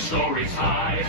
stories high.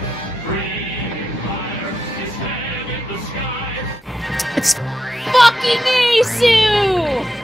It's fucking Asu!